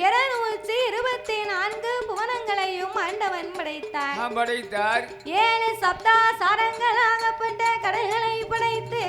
இருநூற்றி இருபத்தி நான்கு புவனங்களையும் ஆண்டவன் படைத்தார். படைத்தார். ஏழு சப்தா சாரங்களாகப்பட்ட கடல்களை படைத்து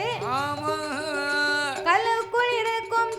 கல்லுக்குள் இருக்கும்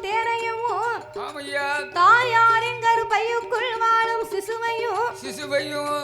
ஆமையா. தாயாரின் கருப்பையுக்குள் வாழும் சிசுவையும் சிசுவையும்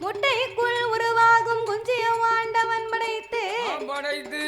முட்டைக்குள் உருவாகும் குஞ்சியும் ஆண்டவன் படைத்து படைத்து.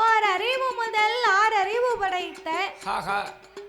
ஓர் அறிவு முதல் ஆறு அறிவு படைத்த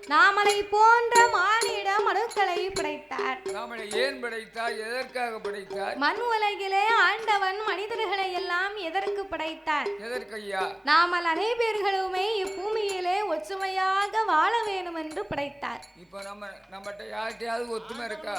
நாமலை போன்ற மானிட மனுக்களை படைத்தார். நம்மளை ஏன் படைத்தார்? எதற்காக படைத்தார்? மண் உலகிலே ஆண்டவன் மனிதர்களை எல்லாம் எதற்கு படைத்தார்? எதற்கையா நாமல் அனைவர்களுமே இப்பூமியிலே ஒற்றுமையாக வாழ வேண்டும் என்று படைத்தார். இப்ப நம்ம நம்மகிட்ட யார்கிட்டயாவது ஒத்துமை இருக்கா?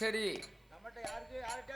சரி.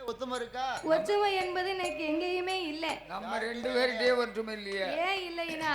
ஒத்துமை இருக்கா? ஒற்றுமை என்பது எனக்கு எங்கேயுமே இல்லை. நம்ம ரெண்டு பேர்கிட்டயே ஒற்றுமை இல்லையே. ஏன் இல்லைன்னா.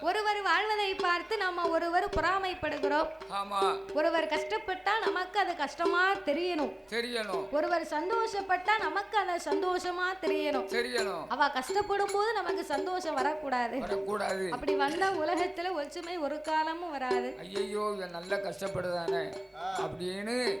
ஒருவர் வாழ்வதை பார்த்து நம்ம ஒருவர் பொறாமைப்படுகிறோம். ஆமா. ஒருவர் கஷ்டப்பட்டா நமக்கு அது கஷ்டமா தெரியணும். தெரியணும். ஒருவர் சந்தோஷப்பட்டா நமக்கு அது சந்தோஷமா தெரியணும். தெரியணும். அவ கஷ்டப்படும் போது நமக்கு சந்தோஷம் வரக்கூடாது. வரக்கூடாது. அப்படி வந்த உலகத்துல ஒற்றுமை ஒரு காலமும் வராது. ஐயையோ இவன் நல்லா கஷ்டப்படுதானே? அப்படின்னு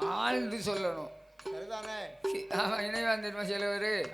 ஆழ்ந்து சொல்லணும். சரிதானே? சி- ஆமா, இணைவான் தெரியுமா சிலவர்?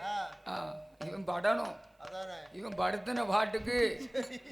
ஆ, இவன் படணும். அதானே. இவன் படுத்தின பாட்டுக்கு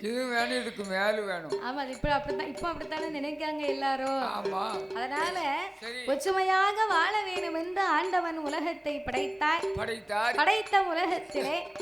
இது வேணும் இதுக்கு மேலு வேணும். ஆமா அது இப்ப அப்படித்தான் இப்ப அப்படித்தானே நினைக்காங்க எல்லாரும். ஆமா. அதனால சரி. ஒற்றுமையாக வாழ வேண்டும் என்று ஆண்டவன் உலகத்தை படைத்தார். படைத்தார். படைத்த உலகத்திலே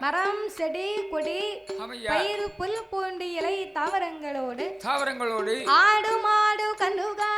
மரம் செடி கொடி பயிர் புல் பூண்டு இலை தாவரங்களோடு தாவரங்களோடு ஆடு மாடு கண்ணுகாடைகள்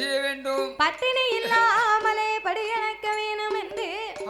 செய்ய வேண்டும். பட்டினி இல்லாமலே படியளக்க வேணும் என்று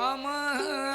ஆமா.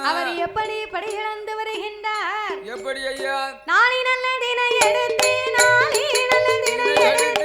அவர் எப்படி படியிழந்து வருகின்றார்? எப்படி ஐயா? நாளை நல்ல தின எடுத்து நாளை நல்ல தின எடுத்து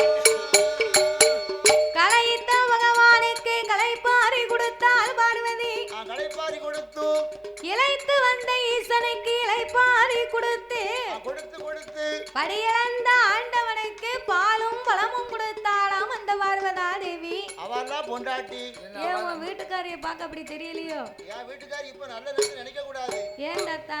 பொண்டாட்டி. ஏன் உன் வீட்டுக்காரிய பார்க்க அப்படி தெரியலையோ? என் வீட்டுக்காரி இப்ப நல்ல நினைக்க கூடாது ஏன் தாத்தா?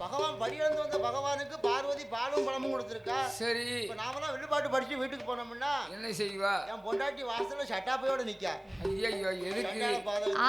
பகவான் படியிழந்து வந்த பகவானுக்கு பார்வதி பாலும் பழமும் கொடுத்துருக்கா. சரி. இப்ப நாமெல்லாம் வில்லுப்பாட்டு படிச்சு வீட்டுக்கு போனோம்னா என்ன செய்வா? என் பொண்டாட்டி வாசல்ல சட்டாப்பையோட நிக்க. ஐயோ எதுக்கு?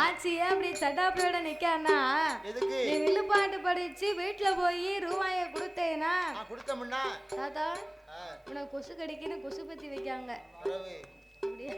ஆச்சி ஏன் அப்படி சட்டாப்பையோட நிக்கானா எதுக்கு? நீ வில்லுப்பாட்டு படிச்சு வீட்டுல போய் ரூபாய கொடுத்தேனா? நான் கொடுத்தோம்னா தாத்தா உனக்கு கொசு கடிக்குன்னு கொசு பத்தி வைக்காங்க. அப்படியா?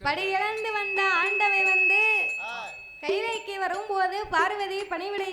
படி இழந்து வந்த ஆண்டவை வந்து வரும்போது பார்வதி பணிவிடை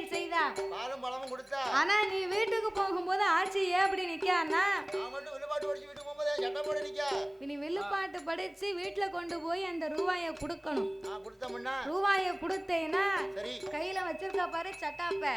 கொடுத்தா. ஆனா நீ வீட்டுக்கு போகும்போது ஆச்சி ஏன் அப்படி நிக்கானா நான் மட்டும் வில்லுப்பாட்டு படிச்சு வீட்டுல கொண்டு போய் அந்த ரூபாய கொடுக்கணும். ரூபாய கொடுத்தேன்னா கையில வச்சிருக்க பாரு சட்டாப்பை.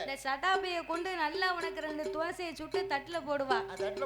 இந்த சட்டாப்பைய கொண்டு நல்லா உனக்கு ரெண்டு தோசையை சுட்டு தட்டுல போடுவா.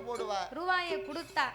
போடுவா. ரூபாய கொடுத்தா.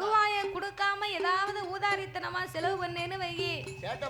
ரூபாய கொடுக்காம ஏதாவது ஊதாரித்தனமா செலவு பண்ணேன்னு வையி. சேட்டை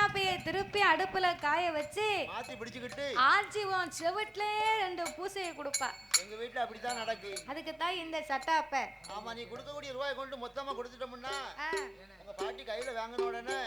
சட்டாப்பையை திருப்பி அடுப்புல காய வச்சு மாத்தி பிடிச்சுக்கிட்டு. உன் செவிட்லயே ரெண்டு பூசையை கொடுப்பா. எங்க வீட்டுல அப்படித்தான் நடக்கு. அதுக்கு தான் இந்த சட்டாப்பை ஆமா நீ கொடுக்கக்கூடிய ரூபாய் கொண்டு மொத்தமா கொடுத்துட்டோம்னா உங்க பாட்டி கையில வாங்கின உடனே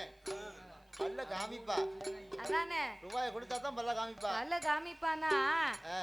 பல்ல காமிப்பா. அதானே? ரூபாயை கொடுத்தா தான் பல்ல காமிப்பா. நல்ல காமிப்பானா?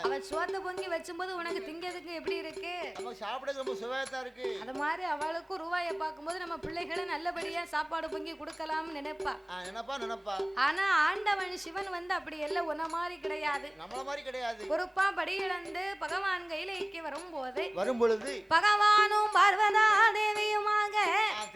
அவன் சோத்த பொங்கி வச்சும்போது உனக்கு திங்கிறதுக்கு எப்படி இருக்கு? நமக்கு சாப்பிடறதுக்கு ரொம்ப சுவையத்தா இருக்கு. அது மாதிரி அவளுக்கும் ரூபாயை பார்க்கும்போது நம்ம பிள்ளைகளை நல்லபடியா சாப்பாடு பொங்கி கொடுக்கலாம்னு நினைப்பா. நினைப்பா நினைப்பா. ஆனா ஆண்டவன் சிவன் வந்து அப்படி எல்லாம் உன்ன மாதிரி கிடையாது. நம்மள மாதிரி கிடையாது. பொறுப்பா படியிழந்து பகவான் கையிலைக்கு வரும்போது வரும் பொழுது பகவானும் பார்வதா தேவியுமாக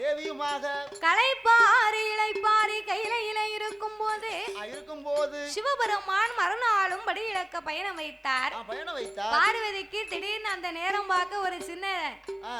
தேவியுமாக களைப்பாரி இளைப்பாரி கையிலையில இருக்கும் போது இருக்கும் போது சிவபெருமான் மறுநாளும் படி இழக்க பயணம் வைத்தார். பயணம் பார்வதிக்கு திடீர்னு அந்த நேரம் பார்க்க ஒரு சின்ன.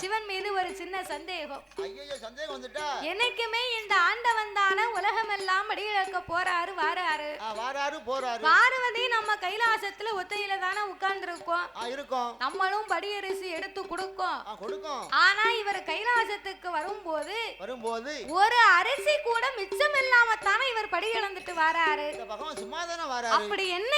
சிவன் மீது ஒரு சின்ன சந்தேகம். ஐயோ சந்தேகம் வந்துட்டா? என்னைக்குமே இந்த ஆண்டவன் தானே உலகமெல்லாம் படி இழக்க போறாரு வாராரு. வாராரு போறாரு. பார்வதி நம்ம கைலாசத்துல ஒத்தையில தானே உட்கார்ந்துருக்கோம். ஆ இருக்கும். நம்மளும் படியரிசி எடுத்து கொடுக்கோம். கொடுக்கும். ஆனா இவர் கைலாசத்துக்கு வரும்போது வரும்போது ஒரு அரிசி கூட மிச்சம் இல்லாம தானே இவர் படி இழந்துட்டு வராரு. இந்த பகவான் சும்மா தானே வராரு. அப்படி என்ன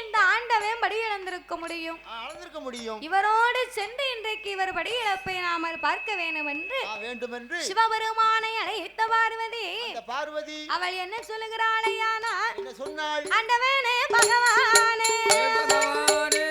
இந்த ஆண்டவன் படி இழந்திருக்க முடியும்? ஆ, அளந்திருக்க முடியும். இவரோடு சென்று இன்றைக்கு இவர் படி இழப்பை நாமல் பார்க்க வேண்டும் என்று ஆ, வேண்டுமென்று சிவபெருமானை அழைத்த பார்வதி பார்வதி அவள் என்ன சொல்லுகிறாளையானா என்ன சொன்னாள் ஆண்டவனே பகவானே. பகவானே.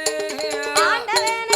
ஆண்டவனே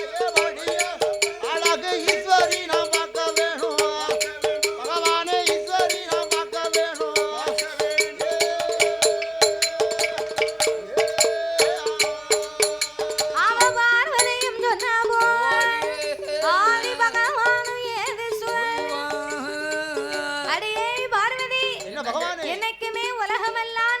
உலகமெல்லாம் நான் தானடி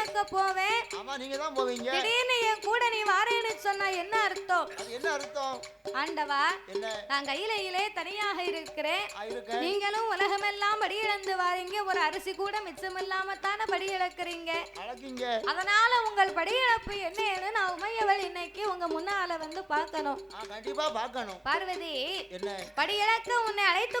இழக்க போவேன் ஆமா நீங்க தான் போவீங்க. திடீர்னு என் கூட நீ வாரேன்னு சொன்னா என்ன அர்த்தம்? அது என்ன அர்த்தம்? ஆண்டவா என்ன? நான் கையிலையிலே தனியாக இருக்கிறேன். ஆ, இருக்க. நீங்களும் உலகமெல்லாம் படி இழந்து வாரீங்க. ஒரு அரிசி கூட மிச்சம் இல்லாம தானே படி இழக்கிறீங்க அழகிங்க அதனால உங்கள் படி இழப்பு என்னன்னு நான் உமையவள் இன்னைக்கு உங்க முன்னால வந்து பார்க்கணும். கண்டிப்பா பார்க்கணும். பார்வதி என்ன? படி இழக்க உன்னை அழைத்து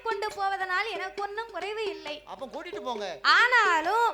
கொண்டு போவதனால் எனக்கு ஒன்றும் குறைவு இல்லை. அப்ப கூட்டிட்டு போங்க. ஆனாலும்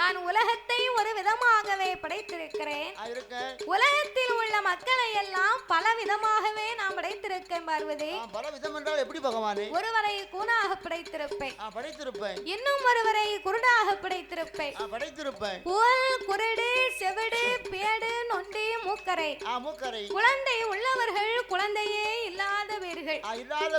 நான் உலகத்தை ஒரு விதமாகவே படைத்து படைத்திருக்கிறேன் உலகத்தில் உள்ள மக்களை எல்லாம் பல விதமாகவே நான் படைத்திருக்கேன் பார்வதி. பல விதம் என்றால் எப்படி பகவானே? ஒருவரை கூனாக படைத்திருப்பேன். படைத்திருப்பேன். இன்னும் ஒருவரை குருடாக படைத்திருப்பேன். படைத்திருப்பேன். புல் குருடு செவிடு பேடு நொண்டி மூக்கரை. மூக்கரை. குழந்தை உள்ளவர்கள் குழந்தையே இல்லாதவர்கள் ஆ, இல்லாத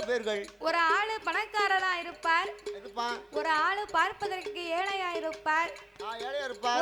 பேர்கள். ஒரு ஆளு பணக்காரரா இருப்பார். ஒரு ஆளு பார்ப்பதற்கு ஏழையா இருப்பார்.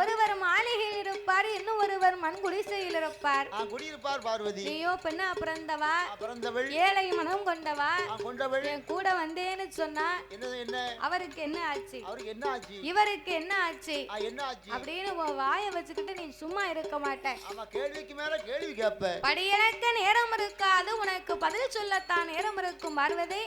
ஒருவர் மாளிகையில் இருப்பார் இன்னும் ஒருவர் மண் குடிசையில் இருப்பார் குடியிருப்பார் பார்வதி. நீயோ பெண்ணா பிறந்தவா? பிறந்தவள். ஏழை மனம் கொண்டவா? கொண்டவள். என் கூட வந்தேன்னு சொன்னா என்ன என்ன? அவருக்கு என்ன ஆச்சு? அவருக்கு என்ன ஆச்சு? இவருக்கு என்ன ஆச்சு? என்ன ஆச்சு? அப்படின்னு உன் வாயை வச்சுக்கிட்டு நீ சும்மா இருக்க மாட்ட ஆமா கேள்விக்கு மேல கேள்வி கேட்ப படியெனக்க நேரம் இருக்காது உனக்கு பதில் சொல்லத்தான் நேரம் இருக்கும் பார்வதி.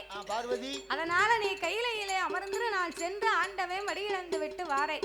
பார்வதி. அதனால நீ கையிலையிலே அமர்ந்து நான் சென்று ஆண்டவே மடியிழந்து விட்டு வாரேன்.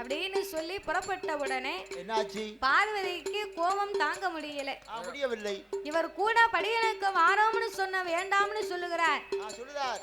அப்படின்னு சொல்லி புறப்பட்ட உடனே என்னாச்சு? பார்வதிக்கு கோபம் தாங்க முடியல. முடியவில்லை. இவர் கூட படியனுக்கு வாரோம்னு சொன்ன வேண்டாம்னு சொல்லுகிறார்.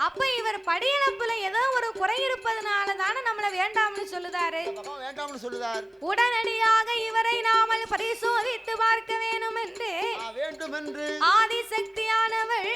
அப்ப இவர் படியனப்புல ஏதோ ஒரு குறை இருப்பதனால தானே நம்மள வேண்டாம்னு சொல்லுதாரு. வேண்டாம்னு சொல்லுதார். உடனடியாக இவரை நாமல் பரிசோதித்து பார்க்க வேணும் என்று வேண்டும் என்று ஆதிசக்தியானவள்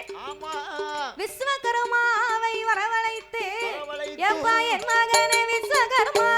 விஸ்வகர்மாவை வரவழைத்து வரவழைத்து. எப்பா என் மகனே விஸ்வகர்மா!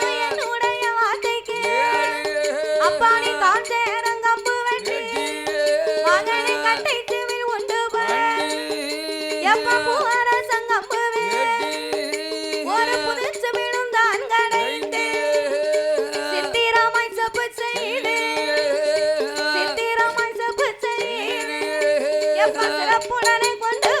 கொண்டு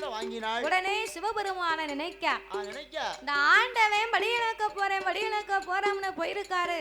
கையில வாங்கினாள் உடனே சிவபெருமான நினைக்க ஆ நினைக்க. இந்த ஆண்டவன் படியிழக்க போறேன் படியிழக்க போறோம்னு போயிருக்காரு.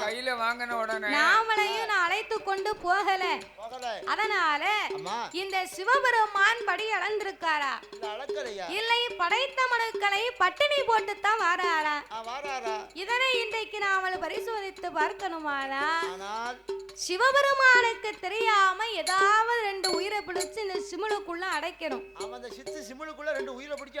கையில வாங்கின உடனே நாமளையும் நான் அழைத்து கொண்டு போகல. போகல. அதனால அம்மா. இந்த சிவபெருமான் படி அளந்திருக்காரா? இந்த அளக்கலையா இல்லை படைத்த மனுக்களை பட்டினி போட்டுத்தான் வாராரா? ஆ வாராரா? இதனை இன்றைக்கு நாமல் பரிசோதித்து பார்க்கணுமானா? ஆனால் சிவபெருமானுக்கு தெரியாம ஏதாவது ரெண்டு உயிரை பிடிச்சு இந்த சிமிழுக்குள்ள அடைக்கணும். அந்த சித்து சிமிழுக்குள்ள ரெண்டு உயிரை பிடிச்சு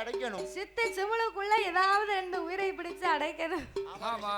அடைக்கணும். சித்து சிமிழுக்குள்ள ஏதாவது ரெண்டு உயிரை பிடிச்சு அடைக்கணும். ஆமா.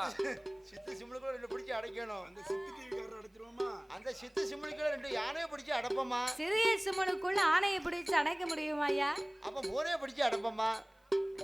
சித்து சிமிழுக்குள்ள ரெண்டு பிடிச்சு அடைக்கணும். அந்த சித்து டிவிக்காரர் அடைச்சிருவோமா? அந்த சித்து சிமிழுக்குள்ள ரெண்டு யானையை பிடிச்சு அடைப்போமா? சிறிய சிமிழுக்குள்ள ஆணையை பிடிச்சு அடைக்க முடியுமா ஐயா? அப்ப பூனையை பிடிச்சு அடைப்போமா?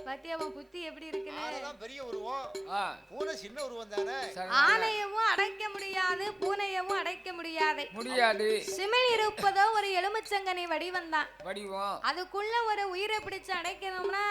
பத்தியவன் புத்தி எப்படி இருக்குன்னு? ஆனைதான் பெரிய உருவம். ஆ. பூனை சின்ன உருவம் தானே? சரி. ஆணையவும் அடைக்க முடியாது பூனையவும் அடைக்க முடியாது. முடியாது. சிமிழ் இருப்பதோ ஒரு எலுமிச்சங்கனி வடிவம்தான் வடிவம். அதுக்குள்ள ஒரு உயிரை பிடிச்சு அடைக்கணும்னா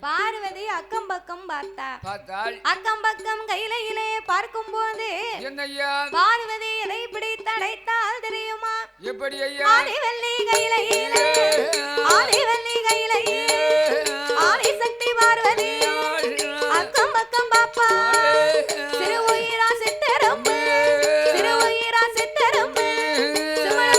பார்வதி அக்கம் பக்கம் பார்த்தா. அக்கம் பக்கம் கையிலையிலே பார்க்கும் போது என்னய்யா? பார்வதி எதை பிடித்து அடைத்தால் தெரியுமா? எப்படி ஐயா? ஆதிவல்லி கையிலையிலே ஆதிவல்லி கையிலையிலே. ஆதி சக்தி பார்வதி அக்கம் பக்கம் பாப்பா.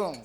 வரட்டும்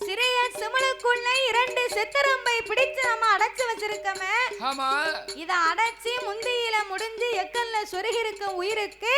சுமலுக்குள்ளே இரண்டு சித்திரம்பை பிடிச்சு நம்ம அடைச்சு வச்சிருக்கோமே. ஆமா. இத அடைச்சி முந்தியில முடிஞ்சு எக்கல்ல சொருகி இருக்க உயிருக்கு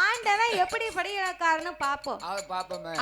ஆண்டவன் எப்படி படிக்கிறக்காரன்னு பாப்போம்.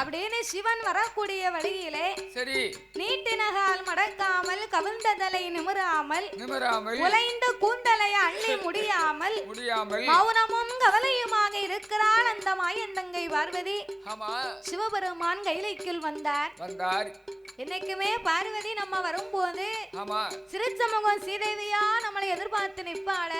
அப்படின்னு சிவன் வரக்கூடிய வழியிலே சரி. நீட்டினகால் மடக்காமல் கவிழ்ந்த தலை நிமிராமல் நிமிராமல் உலைந்த கூந்தலை அள்ளி முடியாமல் முடியாமல் மௌனமும் கவலையுமாக இருக்கிறாள் அந்த மாயந்தங்கை பார்வதி. ஆமா. சிவபெருமான் கைலைக்குள் வந்தார். வந்தார். என்னைக்குமே பார்வதி நம்ம வரும்போது ஆமா. சிரிச்ச முகம் சீதேவியா நம்மளை எதிர்பார்த்து நிப்பாள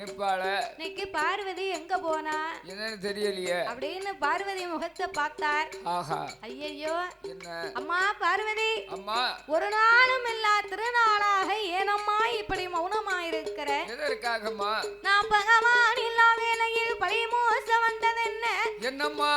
நிப்பாள இன்னைக்கு பார்வதி எங்க போனா? என்னன்னு தெரியலையே. அப்படின்னு பார்வதி முகத்தை பார்த்தார். ஆஹா. ஐயையோ. என்ன? அம்மா பார்வதி. அம்மா. ஒரு நாளும் இல்லா திருநாளாக ஏனம்மா இப்படி மௌனமா இருக்கிற எதற்காகம்மா? நான் பகவான் இல்லா வேளையில் பழி மோச வந்ததென்ன? என்னம்மா?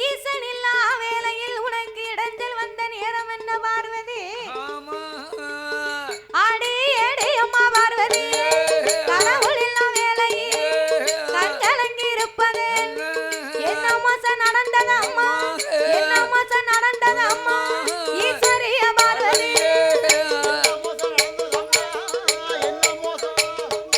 ஈசன் இல்லா வேளையில் உனக்கு இடைஞ்சல் வந்த நேரம் என்ன பார்வதி?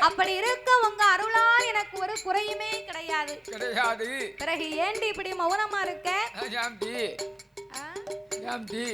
அப்படி இருக்க உங்க அருளால் எனக்கு ஒரு குறையுமே கிடையாது. கிடையாது. பிறகு ஏண்டி இப்படி மௌனமா இருக்க? ஜாம்டி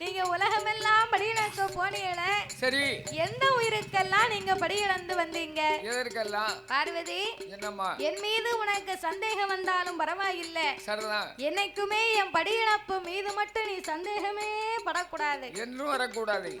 நீங்க உலகமெல்லாம் படியிழக்க போனீங்கள. சரி. எந்த உயிருக்கெல்லாம் நீங்க படியிழந்து வந்தீங்க? எதற்கெல்லாம்? பார்வதி என்னம்மா? என் மீது உனக்கு சந்தேகம் வந்தாலும் பரவாயில்லை. சரிதான். என்னைக்குமே என் படியிழப்பு மீது மட்டும் நீ சந்தேகமே படக்கூடாது. என்றும் வரக்கூடாது.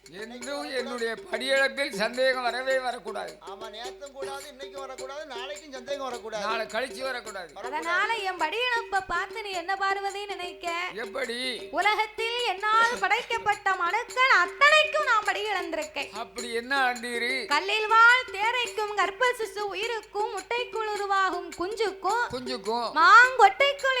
என்றும் என்னுடைய படியளப்பில் சந்தேகம் வரவே வரக்கூடாது. ஆமா நேத்தும் கூடாது இன்னைக்கும் வரக்கூடாது நாளைக்கும் சந்தேகம் வரக்கூடாது. நாளை கழிச்சு வரக்கூடாது. அதனால என் படியிழப்ப பார்த்து நீ என்ன பார்வதி நினைக்க? எப்படி உலகத்தில் என்னால் படைக்கப்பட்ட மனுக்கள் அத்தனைக்கும் நான் படி இழந்திருக்கேன் அப்படி என்ன ஆண்டீரு? கல்லில் வாழ் தேரைக்கும் கர்ப்ப சிசு உயிருக்கும் முட்டைக்குள் உருவாகும் குஞ்சுக்கும் குஞ்சுக்கும். மாங்கொட்டைக்குள்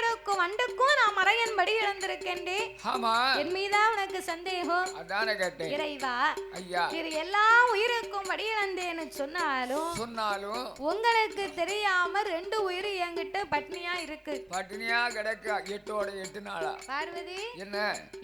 இருக்கும் வண்டுக்கும் நான் மறையன் படி இழந்திருக்கேன்டே ஆமா. என் மீதா உனக்கு சந்தேகம்? அதானே கேட்டேன். இறைவா ஐயா. இது எல்லா உயிருக்கும் படி இழந்தேன்னு சொன்னாலும் சொன்னாலும் உங்களுக்கு தெரியாம ரெண்டு உயிர் என்கிட்ட பட்னியா இருக்கு. பட்டினியா கிடக்க. எட்டோட எட்டு நாளா. பார்வதி என்ன?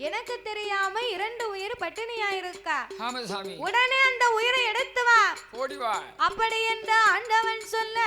எனக்கு தெரியாம இரண்டு உயிர் பட்டினியா இருக்கா ஆமசாமி உடனே அந்த உயிரை எடுத்து வா. ஓடி வா. அப்படி என்று ஆண்டவன் சொல்ல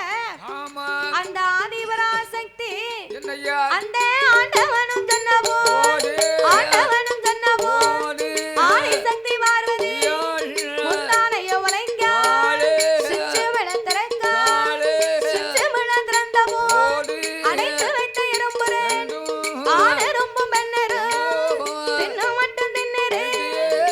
ஆமா. அந்த ஆதிபராசக்தி என்னய்யா? அந்த ஆண்டவனும் சொன்னபோ ஓடு ஆண்டவனும் சொன்னபோ ஓடு ஆதிசக்தி பார்வதி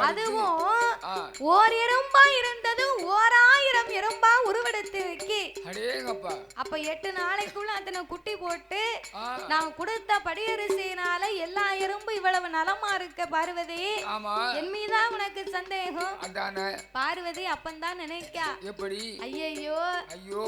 அதுவும் ஓர் எறும்பா இருந்தது ஓர் அடேங்கப்பா அப்ப எட்டு நாளைக்குள்ள அத்தனை குட்டி போட்டு நான் கொடுத்த படியரிசியினால எல்லா எறும்பும் இவ்வளவு நலமா இருக்க பார்வதி. என் மீதா உனக்கு சந்தேகம். பார்வதி அப்பந்தான் நினைக்கா. எப்படி? ஐயையோ. ஐயோ.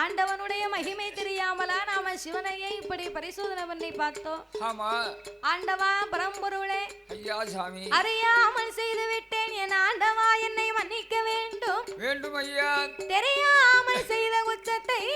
ஆண்டவனுடைய மகிமை தெரியாமலா நாம சிவனையே இப்படி பரிசோதனை பண்ணி பார்த்தோம். ஆமா. ஆண்டவா பரம்பொருளே. ஐயா சாமி. அறியாமல் செய்து விட்டேன். என் ஆண்டவா என்னை மன்னிக்க வேண்டும். வேண்டும் ஐயா. தெரியாமல் செய்த ஆமா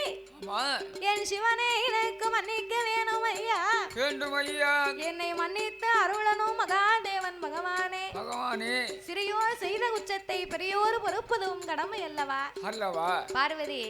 என் சிவனே எனக்கு மன்னிக்க வேணும் ஐயா வேண்டும் ஐயா என்னை மன்னித்து அருளனும் மகாதேவன் பகவானே. பகவானே. சிறியோர் செய்த குற்றத்தை பெரியோர் பொறுப்பதும் கடமை அல்லவா? அல்லவா பார்வதி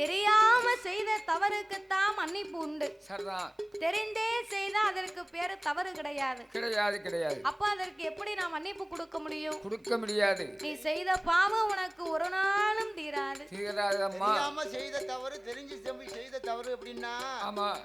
தெரியாம செய்த தவறுக்குத்தான் மன்னிப்பு உண்டு. சரிதான். தெரிந்தே செய்த அதற்கு பேரு தவறு கிடையாது. கிடையாது கிடையாது. அப்ப அதற்கு எப்படி நான் மன்னிப்பு கொடுக்க முடியும்? கொடுக்க முடியாது. நீ செய்த பாவம் உனக்கு ஒரு நாளும் தீராது. தீராதம்மா. தெரியாம செய்த தவறு தெரிஞ்சு செம்பி செய்த தவறு அப்படின்னா ஆமா.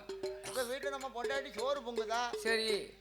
உங்க வீட்டுல நம்ம பொண்டாட்டி சோறு பொங்குதா? சரி.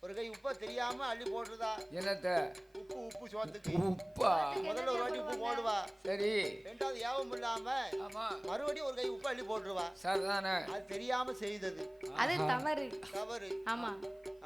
ஒரு கை உப்பை தெரியாம அள்ளி போடுறதா? என்னத்த? உப்பு உப்பு சோத்துக்கு. உப்பா? முதல்ல ஒரு வாட்டி உப்பு போடுவா. சரி. ரெண்டாவது யாபம் இல்லாம ஆமா. மறுபடியும் ஒரு கை உப்பு அள்ளி போட்டுருவா. சரிதானே அது தெரியாம செய்தது. அது தவறு. தவறு. ஆமா.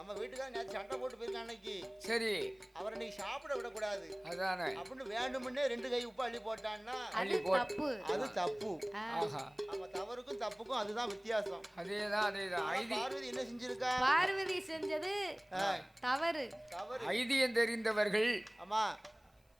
நம்ம வீட்டுக்கார நேற்று சண்டை போட்டு போயிருக்கான் அன்னைக்கு. சரி. அவரை நீ சாப்பிட விடக்கூடாது. அதானே. அப்படின்னு வேண்டுமுன்னே ரெண்டு கை உப்பு அள்ளி போட்டான்னா அது தப்பு. அது தப்பு. ஆஹா. நம்ம தவறுக்கும் தப்புக்கும் அதுதான் வித்தியாசம். அதேதான் அதேதான். ஐதி பார்வதி என்ன செஞ்சிருக்கா? பார்வதி செஞ்சது தவறு. தவறு. ஐதியம் தெரிந்தவர்கள் ஆமா.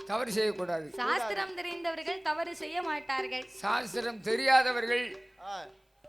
தவறு செய்யக்கூடாது. சாஸ்திரம் தெரிந்தவர்கள் தவறு செய்ய மாட்டார்கள். சாஸ்திரம் தெரியாதவர்கள்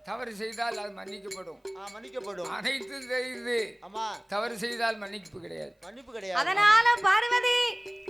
தவறு செய்தால் அது மன்னிக்கப்படும். ஆ, மன்னிக்கப்படும். அனைத்தும் தெரிந்து ஆமா. தவறு செய்தால் மன்னிப்பு கிடையாது. மன்னிப்பு கிடையாது. அதனால பார்வதி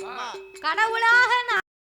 ஆமா. கடவுளாக